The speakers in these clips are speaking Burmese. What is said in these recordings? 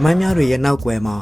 သမိုင်းများတွေရဲ့နောက်ွယ်မှာ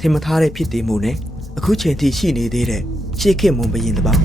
ထင်မထားတဲ့ဖြစ်တည်မှုနဲ့အခုချိန်ထိရှိနေသေးတဲ့ရှေးခေတ်မွန်ဘရင်တစ်ပါး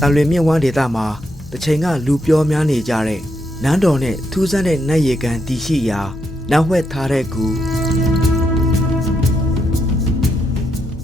တလွေမြင့်ဝမ်းဒေသမှာတစ်ချိန်ကလူပြောများနေကြတဲ့နန်းတော်နဲ့ထူးဆန်းတဲ့နတ်ရေကန်တည်ရှိရာနောက်ဝက်ထားတဲ့ကူ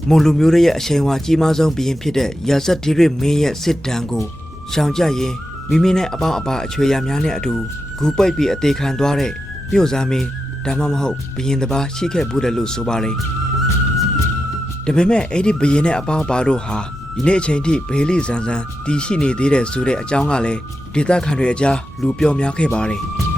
မွန်လူမျိုးတွေရဲ့အချိန်ဝါကြီးမားဆုံးဘရင်ဖြစ်တဲ့ရာဇတ်ဒီရစ်မင်းရဲ့စစ်တမ်းကိုရှောင်ကြရင်မိမိနဲ့အပေါင်းအပါအချွေရများနဲ့အတူ ဂူပိတ်ပြီးအသေးခံသွားတဲ့မြို့သားမင်းဒါမှမဟုတ်ဘရင်တစ်ပါးရှိခဲ့ဘူးတယ်လို့ဆိုပါတယ်။ဒါပေမဲ့အဲ့ဒီဘရင်နဲ့အပေါင်းအပါတို့ဟာဒီနေ့အချိန်ထိဘေးလိဇန်ဇန်တည်ရှိနေသေးတဲ့ဆိုတဲ့အကြောင်းကလည်းဒေသခံတွေအကြားလူပြောများခဲ့ပါတယ်။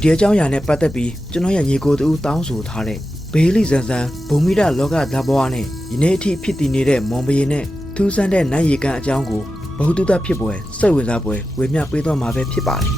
ဒီအကြောင်းအရာနဲ့ပတ်သက်ပြီးကျွန်တော်ရဲ့ညီကိုတူတောင်းဆိုထားတဲ့ဘေးလိဇန်ဇန်ဘုံမိဒလောကဓာတ်ဘဝနဲ့ဒီနေ့အထိဖြစ်တည်နေတဲ့မွန်ဘရင်နဲ့ထူးဆန်းတဲ့နိုင်ရီကန်အကြောင်းကို ဘဟုတုတဖြစ်ပွဲစိတ်ဝင်စားပွဲဝေမျှပေးတော့မှာပဲဖြစ်ပါတယ်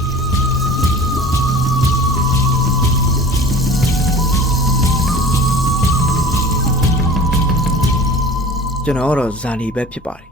ကျွန်တော်ကတော့ဇာနီပဲဖြစ်ပါတယ်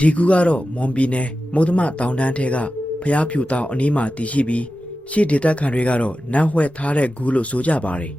ဒီကူကတော့မွန်ပြည်နယ်မုဒ္ဓမတောင်တန်းထဲကဖျားဖြူတောင်အနီးမှာတည်ရှိပြီး ရှေ့ဒေသခံတွေကတော့နတ်ဝှက်ထားတဲ့ဂူလို့ဆိုကြပါတယ်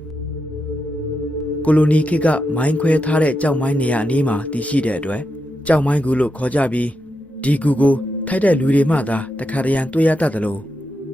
ကိုလိုနီခေတ်ကမိုင်းခွဲထားတဲ့ကြောက်မိုင်းနေရာအနီးမှာတည်ရှိတဲ့အတွက်ကြောက်မိုင်းဂူလို့ခေါ်ကြပြီးဒီဂူကိုထိုက်တဲ့လူတွေမှသာတခါတရံတွေ့ရတတ်တယ်လို့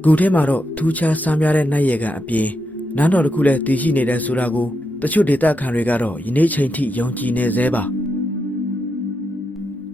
ဂူထဲမှာတော့ထူးခြားဆန်းပြတဲ့နတ်ရေကန်အပြင်နန်းတော်တစ်ခုလည်းတည်ရှိနေတဲ့ဆိုတာကိုတချို့ဒေသခံတွေကတော့ယနေ့ချိန်ထိယုံကြည်နေသေးပါ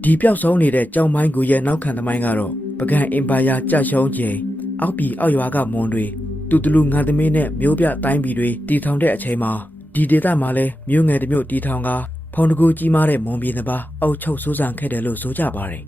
ဒီပျောက်ဆုံးနေတဲ့ကြောင်မိုင်းဂူရဲ့နောက်ခံသမိုင်းကတော့ပကံအင်ပါယာကြရှုံးချိန် အောက်ပြည်အောက်ရွာကမွန်တွေတူတူလူငါသမီးနဲ့မျိုးပြတိုင်းပြည်တွေတည်ထောင်တဲ့အချိန်မှာဒီဒေသမှာလည်းမျိုးငယ်တစ်မျိုးတည်ထောင်ကဖောင်တကူကြီးမားတဲ့မွန်ပြည်တစ်ပါးအောက်ချုပ်စိုးစံခဲ့တယ်လို့ဆိုကြပါတယ်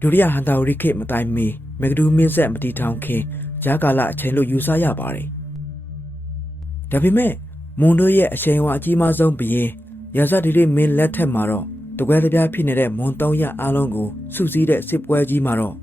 ဒုတိယဟန်တာဝရိခေတ်မတိုင်မီမဂဒူးမင်းဆက်မတီထောင်ခင်ဂျာကာလအချိန်လို့ယူဆရပါတယ်။ဒါပေမဲ့မွန်တို့ရဲ့အချိန်ဝါအကြီးမားဆုံးဘရင်ရာဇဒီရိမင်းလက်ထက်မှာတော့တကွဲတပြားဖြစ်နေတဲ့မွန်၃ရအားလုံးကိုစုစည်းတဲ့စစ်ပွဲကြီးမှာတော့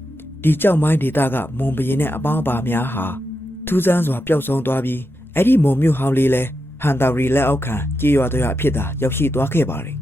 ဒီကြောက်မိုင်းဒေတာကမွန်ဘရင်နဲ့အပေါင်းအပါများဟာထူးဆန်းစွာပျောက်ဆုံးသွားပြီးအဲ့ဒီမွန်မြို့ဟောင်းလေးလဲဟန်တာဝရီလက်အောက်ခံကြေးရွာတို့ရအဖြစ်သာရောက်ရှိသွားခဲ့ပါတယ်။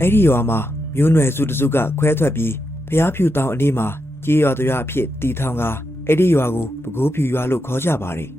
အဲ့ဒီရွာမှာမျိုးနွယ်စုတစုကခွဲထွက်ပြီးဖျားဖြူတောင်အနီးမှာကြေးရွာတရွာအဖြစ်တည်ထောင်ကအဲ့ဒီရွာကိုပကိုးဖြူရွာလို့ခေါ်ကြပါတယ်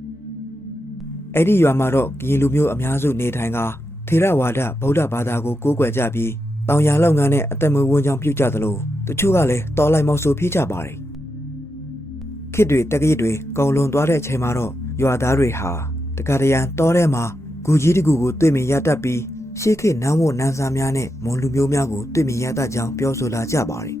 ။အဲ့ဒီရွာမှာတော့ကရင်လူမျိုးအများစုနေထိုင်ကထေရဝါဒဗုဒ္ဓဘာသာကိုကိုးကွယ်ကြပြီး တောင်ယာလုပ်ငန်းနဲ့အသက်မွေးဝမ်းကြောင်းပြုကြသလိုတချို့ကလည်းတော်လိုက်မောက်ဆိုဖြစ်ကြပါတယ်။ခေတ်တွေတက္ကရာတွေကုံလွန်သွားတဲ့အချိန်မှာတော့ရွာသားတွေဟာတက္ကရာတောထဲမှာဂူကြီးတကူကိုတွေ့မြင်ရတတ်ပြီးရှေးခေတ်နန်းဝတ်နန်းစားများနဲ့မွန်လူမျိုးများကိုတွေ့မြင်ရတတ်ကြောင်းပြောဆိုလာကြပါတယ်။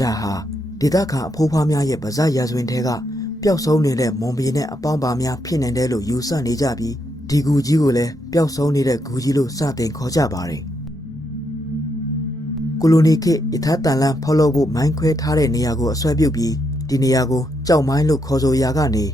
ဒါဟာဒေသခံအဖိုးဖွားများရဲ့ဗဇရာဇဝင်ထဲကပျောက်ဆုံးနေတဲ့မွန်ပြည်နဲ့အပေါင်းပါများဖြစ်နိုင်တယ်လို့ယူဆနေကြပြီး ဒီဂူကြီးကိုလည်းပျောက်ဆုံးနေတဲ့ဂူကြီးလို့စတင်ခေါ်ကြပါတယ်။ကိုလိုနီခေတ်ယထာတန်လန်းဖောက်လုပ်ဖို့မိုင်းခွဲထားတဲ့နေရာကိုအဆွဲပြုတ်ပြီးဒီနေရာကိုကြောက်မိုင်းလို့ခေါ်ဆိုရာကနေ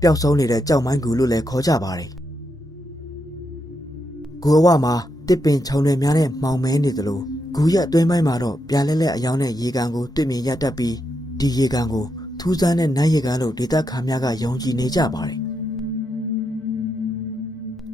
ပျောက်ဆုံးနေတဲ့ကြောက်မိုင်းဂူလို့လည်းခေါ်ကြပါတယ်။ဂူအဝမှာတစ်ပင်ခြုံတွေများနဲ့မှောင်မဲနေသလိုဂူရဲ့အတွင်းပိုင်းမှာတော့ပြာလဲလဲအယောင်နဲ့ရေကန်ကိုတွေ့မြင်ရတတ်ပြီးဒီရေကန်ကိုထူးဆန်းတဲ့နန်းရေကန်လို့ဒေသခံများကယုံကြည်နေကြပါတယ်။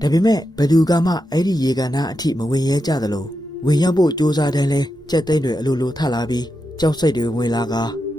ဒါပေမဲ့ဘယ်သူကမှအဲ့ဒီရေကန်နာအထိမဝင်ရဲကြသလိုဝင်ရောက်ဖို့စ조사တဲ့လဲကြက်သိန်းတွေအလိုလိုထလာပြီးကြောက်စိတ်တွေဝင်လာက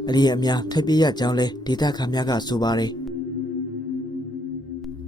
အလီအများထွက်ပြေးရကြောင်းလဲဒေသခံများကဆိုပါတယ်။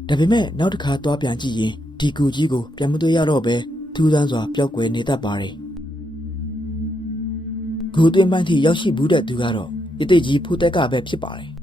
ဒါပေမဲ့နောက်တစ်ခါသွားပြန်ကြည့်ရင်ဒီကူကြီးကိုပြန်မတွေ့ရတော့ပဲထူးဆန်းစွာပျောက်ကွယ်နေတတ်ပါတယ်။ဂူတွင်းပိုင်းထိရောက်ရှိဘူးတဲ့သူကတော့ယတိတ်ကြီးဖိုးတက်ကပဲဖြစ်ပါတယ်။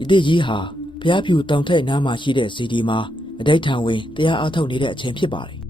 ယတိတ်ကြီးဟာ ဖျားဖြူတောင်ထက်နားမှာရှိတဲ့စီဒီမှာအတိတ်ထံဝင်တရားအားထုတ်နေတဲ့အချိန်ဖြစ်ပါတယ်။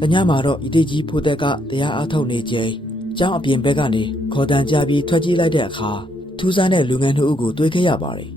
တညမှာတော့ယတိတ်ကြီးဖိုးတက်ကတရားအားထုတ်နေချိန်အကြောင်းအပြင်ဘက်ကနေခေါ်တန်ကြပြီးထွက်ပြေးလိုက်တဲ့အခါထူးဆန်းတဲ့လူငယ်နှစ်ဦးကိုတွေ့ခဲ့ရပါတယ်။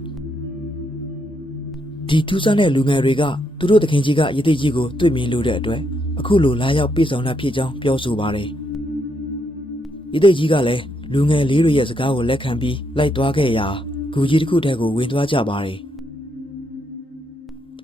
ဒီထူးဆန်းတဲ့လူငယ်တွေကသူတို့တခင်ကြီးကရတိကြီးကိုတွေ့မြင်လို့တဲ့အတွက်အခုလိုလာရောက်ပြေဆောင်တာဖြစ်ကြောင်းပြောဆိုပါတယ်။ရတိကြီးကလည်းလူငယ်လေးတွေရဲ့စကားကိုလက်ခံပြီးလိုက်သွားခဲ့ရာ ဂူကြီးတစ်ခုတည်းကိုဝင်သွားကြပါတယ်။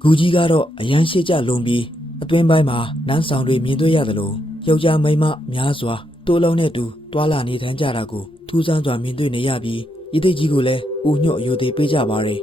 ဂူကြီးကတော့အရန်ရှိကြလုံပြီးအတွင်းပိုင်းမှာနန်းဆောင်တွေမြင်တွေ့ရသလိုယောက်ျားမိန်းမများစွာတိုးလုံးနဲ့တူတွာလာနေထိုင်ကြတာကိုထူးဆန်းစွာမြင်တွေ့နေရပြီးဤသိကြီးကိုလည်းဦးညွတ်အယိုသေးပေးကြပါတယ်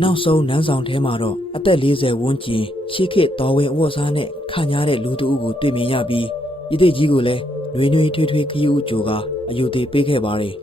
နောက်ဆုံးနန်းဆောင်ထဲမှာတော့အသက်40ဝန်းကျင်ရှေးခေတ်တော်ဝင်အဝတ်စားနဲ့ခန့်ညားတဲ့လူတအုပ်ကိုတွေ့မြင်ရပြီးဤသိကြီးကိုလည်းနှွေနှွေထွေးထွေးခရီးဦးကြိုကအယိုသေးပေးခဲ့ပါတယ်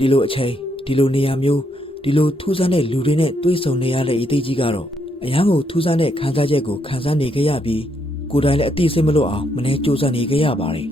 ဒီလိုအချိန်ဒီလိုနေရာမျိုးဒီလိုထူးဆန်းတဲ့လူတွေနဲ့တွေ့ဆုံနေရတဲ့ဤသိကြီးကတော့အရန်ကိုထူးဆန်းတဲ့ခံစားချက်ကိုခံစားနေခဲ့ရပြီးကိုယ်တိုင်လည်းအတိအစိမ့်မလို့အောင်မနေစူးစမ်းနေခဲ့ရပါတယ်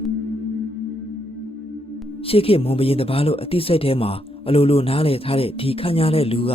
ရှေးခေတ်မွန်ဘရင်တပားလို့အတိစိတ်ထဲမှာအလိုလိုနားလည်ထားတဲ့ဒီခန့်ညားတဲ့လူက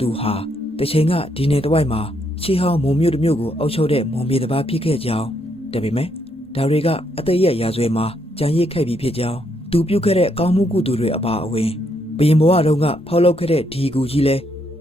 သူဟာတချိန်ကဒီနယ်တစ်ဝိုက်မှာရှေးဟောင်းမုံမျိုးတစ်မျိုးကိုအုပ်ချုပ်တဲ့မွန်မြေတပားဖြစ်ခဲ့ကြောင်းတပည့်မဲ့ဒါတွေကအသက်ရက်ရာဇဝဲမှာကြံရစ်ခဲ့ပြီးဖြစ်ကြောင်းသူပြုတ်ခဲ့တဲ့အကောင်းမှုကုသိုလ်တွေအပါအဝင် ဘရင်ဘဝတုန်းကဖောက်လုပ်ခဲ့တဲ့ဒီကူကြီးလဲ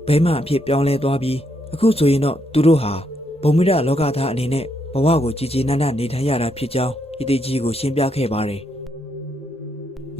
ဘဲမှအဖြစ်ပြောင်းလဲသွားပြီးအခုဆိုရင်တော့သူတို့ဟာဘုံမိဒလောကသားအနေနဲ့ဘဝကိုကြည်ကြည်နက်နက်နေထိုင်ရတာဖြစ်ကြောင်းဤတိကြီးကိုရှင်းပြခဲ့ပါတယ်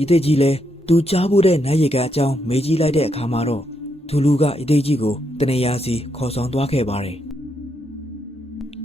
ဤတိကြီးလဲသူကြားဖို့တဲ့နိုင်ရီကအကြောင်းမေးကြည့်လိုက်တဲ့အခါမှာတော့သူလူကဤတိကြီးကိုတနေရာစီခေါ်ဆောင်သွားခဲ့ပါတယ်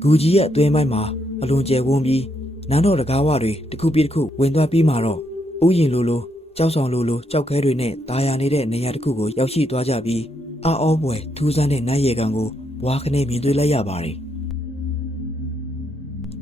ဂူကြီးရဲ့အတွင်းပိုင်းမှာအလွန်ကျယ်ဝန်းပြီးနန်းတော်တကားဝတွေတစ်ခုပြီးတစ်ခုဝင်သွားပြီးမှတော့ဥယျင်လိုလို ကြောက်ဆောင်လိုလိုကြောက်ခဲတွေနဲ့တာယာနေတဲ့နေရာတစ်ခုကိုရောက်ရှိသွားကြပြီးအာအောပွဲထူးဆန်းတဲ့နိုင်ရီကန်ကိုဘွားခနဲ့မြင်တွေ့လိုက်ရပါတယ်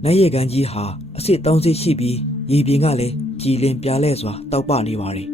နိုင်ရီကန်ကြီးဟာအစ်စ်30ရှိပြီးရေပြင်ကလည်းကြည်လင်ပြားလဲစွာတောက်ပနေပါတယ်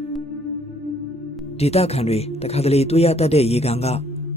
ဒေတာခန်တွေတခါတလေတွေ့ရတတ်တဲ့ရေကန်က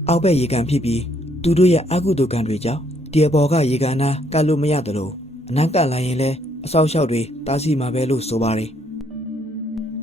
အောက်ဘက်ရေကန်ဖြစ်ပြီးသူတို့ရဲ့အကုသိုလ်ကံတွေကြောင့်ဒီအပေါ်ကရေကန်နာကတ်လို့မရသလိုအနက်ကလာရင်လည်းအဆောက်အအုံတွေတားဆီးမှာပဲလို့ဆိုပါတယ်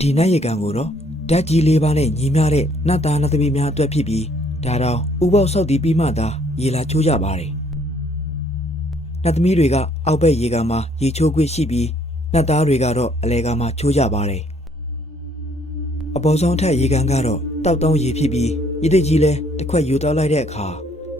ဒီနတ်ရေကန်ကိုတော့ဓာတ်ကြီးလေးပါးနဲ့ညီမျှတဲ့နတ်သားနတ်သမီးများအတွက်ဖြစ်ပြီးဒါတော့ဥပေါက်ဆောက်တည်ပြီးမှသာရေလာချိုးကြပါတယ်နတ်သမီးတွေကအောက်ဘက်ရေကန်မှာရေချိုးခွင့်ရှိပြီးနတ်သားတွေကတော့အလဲကန်မှာချိုးကြပါတယ်အပေါ်ဆုံးထက်ရေကန်ကတော့တောက်တောင်းရေဖြစ်ပြီးရည်တကြီးလဲတစ်ခွက်ယူတောက်လိုက်တဲ့အခါ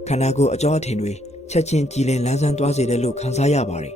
ခန္ဓာကိုယ်အကြောအထင်တွေချက်ချင်းကြည်လင်လန်းဆန်းသွားစေတယ်လို့ခန်းစားရပါတယ်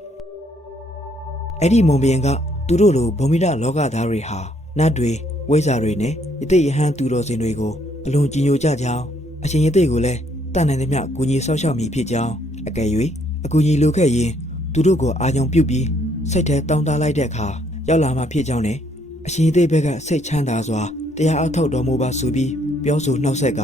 အဲ့ဒီမုံဘရင်ကသူတို့လိုဗုံမိဒလောကသားတွေဟာ နတ်တွေဝိဇ္ဇာတွေနဲ့ယသိယဟန်သူတော်စင်တွေကိုအလွန်ကြည်ညိုကြကြောင်းအရှင်ယသိကိုလည်းတတ်နိုင်သမျှကိုကြီးဆောက်ရှောက်မိဖြစ်ကြောင်းအကယ်၍အကူကြီးလိုခဲ့ရင်သူတို့ကိုအာရုံပြုတ်ပြီးစိတ်ထဲတောင်းတလိုက်တဲ့အခါရောက်လာမှဖြစ်ကြောင်းနဲ့အရှင်ယသိဘက်ကစိတ်ချမ်းသာစွာတရားအထောက်တော်မူပါဆိုပြီးပြောဆိုနှောက်ဆက်က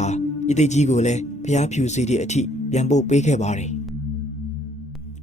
ယသိကြီးကိုလည်းဖျားဖြူစီတဲ့အထိပြန်ပို့ပေးခဲ့ပါတယ်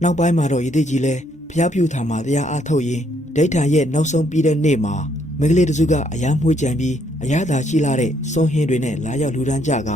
နောက်ပိုင်းမှာတော့ယသိကြီးလည်းဖျားဖြူထာမှာတရားအထုတ်ရင်ဒိဋ္ဌာရဲ့နောက်ဆုံးပြီးတဲ့နေ့မှာ မိန်းကလေးတစုကအယမ်းမှွေးကြံပြီးအရသာရှိလာတဲ့စွန်ဟင်းတွေနဲ့လာရောက်လူဒန်းကြက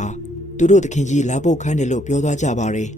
သူတို့တခင်ကြီးလာဖို့ခိုင်းတယ်လို့ပြောသွားကြပါတယ်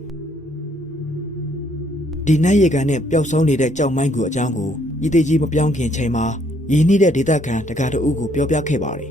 ဒီနတ်ရေကန်နဲ့ပျောက်ဆုံးနေတဲ့ကြောက်မိုင်းကူအကြောင်းကိုဤသေးကြီးမပြောင်းခင်ချိန်မှာရင်းနှီးတဲ့ဒေသခံတကားတအုပ်ကိုပြောပြခဲ့ပါတယ်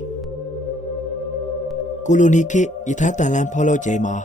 ကိုလိုနီခေတ်ယထာတန်လန်းဖော်လို့ချိန်မှာ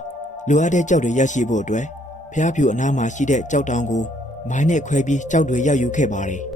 လူအပ်တဲ့ကြောက်တွေရရှိဖို့အတွက်ဖျားဖြူအနားမှာရှိတဲ့ကြောက်တောင်ကိုမိုင်းနဲ့ခွဲပြီးကြောက်တွေရောက်ယူခဲ့ပါတယ်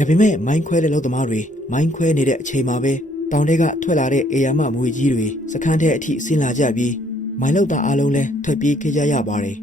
ဒါပေမဲ့မိုင်းခွဲတဲ့လောက်သမားတွေမိုင်းခွဲနေတဲ့အချိန်မှာပဲတောင်ထဲကထွက်လာတဲ့အေယာမမွေကြီးတွေစခန်းထဲအထိဆင်းလာကြပြီးမိုင်းလောက်သားအလုံးလဲထွက်ပြေးခဲ့ကြရပါတယ်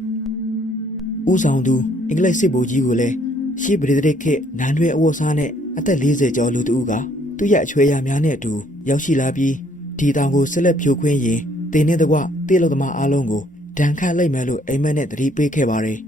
။ဦးဆောင်သူအင်္ဂလိပ်စစ်ဗိုလ်ကြီးကိုလည်းရှေးပရိသတ်ခေတ်နန်းတွဲအဝတ်စားနဲ့အသက်40ကျော်လူတဦးကသူ့ရဲ့အချွေရများနဲ့အတူရောက်ရှိလာပြီးဒီတောင်ကိုဆက်လက်ဖြိုခွင်းရင်တင်းနဲ့တကွတေးလောက်သမားအလုံးကိုဒဏ်ခတ်လိုက်မယ်လို့အိမ်မက်နဲ့တတိပေးခဲ့ပါတယ်။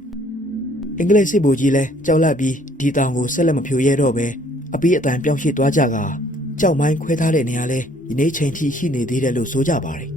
အင်္ဂလိပ်စစ်ဗိုလ်ကြီးလည်းကြောက်လန့်ပြီးဒီတောင်ကိုဆက်လက်မဖြိုရဲတော့ပဲအပီးအတန်ပြောင်းရွှေ့သွားကြကကြောက်မိုင်းခွဲထားတဲ့နေရာလဲဒီနေ့ချိန်ထိရှိနေသေးတယ်လို့ဆိုကြပါတယ်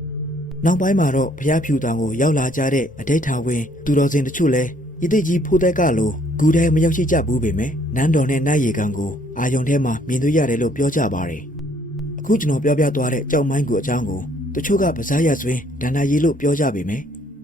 ။နောက်ပိုင်းမှာတော့ဖျားဖြူတောင်ကိုရောက်လာကြတဲ့အတိတ်ထာဝင်သူတော်စင်တချို့လဲဤသိကြီးဖိုးသက်ကလိုဂူထဲမရောက်ရှိကြဘူးပေမဲ့နန်းတော်နဲ့နတ်ရီကန်ကိုအာယုံထဲမှာမြင်တွေ့ရတယ်လို့ပြောကြပါတယ်။အခုကျွန်တော်ပြောပြသွားတဲ့ကြောက်မိုင်းကူအကြောင်းကိုတချို့ကပဇာရဆွင်းဒန္နာရီလို့ပြောကြပေမဲ့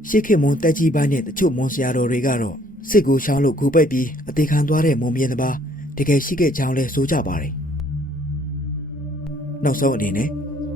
ရှေးခေတ်မွန်တက်ကြီးပိုင်းနဲ့တချို့မွန်ဆရာတော်တွေကတော့ စစ်ကိုရှောင်းလို့ဂူပိတ်ပြီးအသေးခံသွားတဲ့မုံမြင်တပါတကယ်ရှိခဲ့ကြောင်းလဲဆိုကြပါတယ်။နောက်ဆုံးအနေနဲ့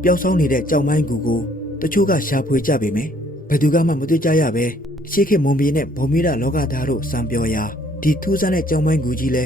ပျောက်ဆုံးနေတဲ့ကြောက်မိုင်းကူကိုတချို့ကရှာဖွေကြပေမဲ့ဘယ်သူကမှမတွေ့ကြရပဲရှေးခေတ်မွန်ပြည်နဲ့ဘုံမီရလောကသားတို့စံပြောရာဒီထူးဆန်းတဲ့ကြောက်မိုင်းကူကြီးလဲ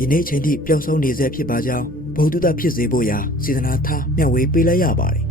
ယနေ့ချိန်ထိပျောက်ဆုံးနေဆဲဖြစ်ပါကြောင်းဘုဒ္ဓတဖြစ်စေဖို့ရာစေတနာထားမျှဝေပေးလိုက်ရပါတယ်